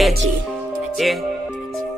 Yeah, yeah,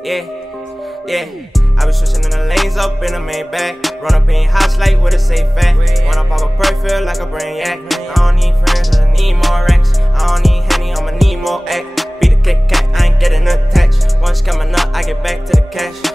yeah, yeah. I be switching in the lanes up in the main back. Run up in hot light with a safe fat. I pop a perk, feel like a brain yak. I don't need friends, I need more racks. I don't need Henny, I'ma need more act. Be the Kit Kat, I ain't getting attached. Once coming up, I get back to the cash.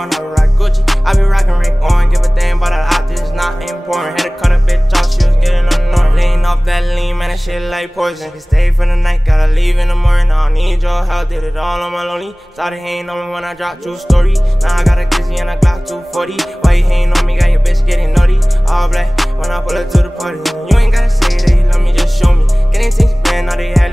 Going. I rock Gucci, I be rocking Rick Owens. Give a damn about a lot, this is not important. Had to cut a bitch off, she was getting annoying. Lean off that lean, man, that shit like poison. Can stay for the night, gotta leave in the morning. I don't need your help, did it all on my lonely. Started hating on me when I dropped true story. Now I got a Gizzy and a Glock 240. Why you hating on me? Got your bitch getting naughty. All black when I pull up to the party. You ain't gotta say that you love me, just show me. Getting six band, now they had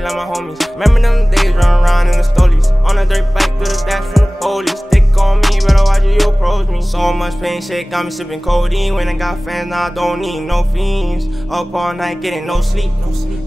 like my homies. Remember them days run approach me. So much pain, shit got me sipping codeine. When I got fans, now I don't need no fiends. Up all night, getting no sleep.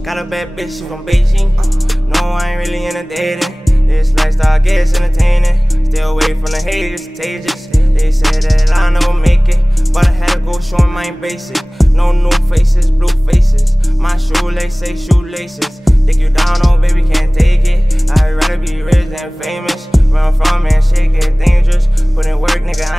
Got a bad bitch, she from Beijing. No, I ain't really into dating. This lifestyle gets entertaining. Stay away from the haters, contagious. They said that I never make it, but I had to go show 'em I ain't basic. No new faces, blue faces. My shoelace say shoelaces. Think you down, oh baby, can't take it. I'd rather be rich than famous.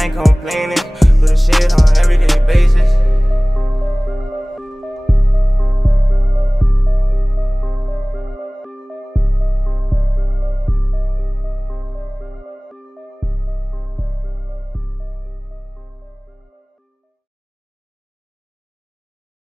Ain't complaining.